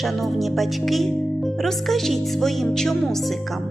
Шановні батьки, розкажіть своїм чомусикам,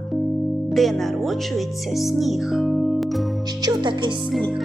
де народжується сніг? Що таке сніг?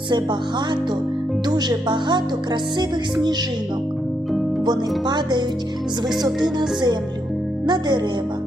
Це багато, дуже багато красивих сніжинок. Вони падають з висоти на землю, на дерева,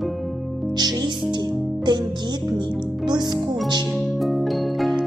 чисті, тендітні, блискучі.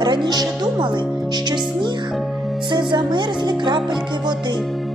Раніше думали, що сніг це замерзлі крапельки води.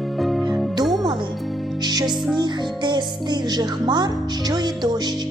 Що сніг йде з тих же хмар, що й дощ.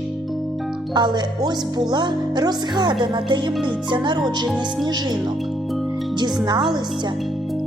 Але ось була розгадана таємниця народження сніжинок. Дізналися,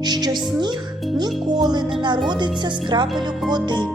що сніг ніколи не народиться з крапельок води.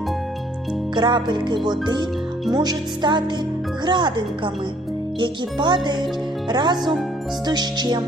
Крапельки води можуть стати градинками, які падають разом з дощем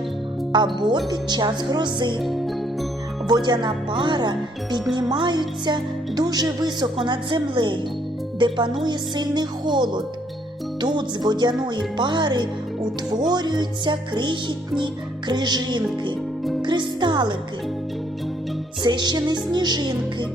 або під час грози. Водяна пара піднімаються дуже високо над землею, де панує сильний холод. Тут з водяної пари утворюються крихітні крижинки, кристалики. Це ще не сніжинки.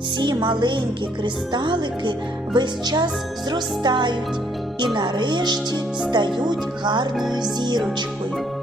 Ці маленькі кристалики весь час зростають і нарешті стають гарною зірочкою.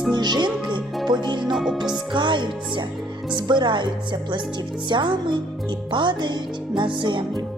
Сніжинки повільно опускаються, збираються пластівцями і падають на землю.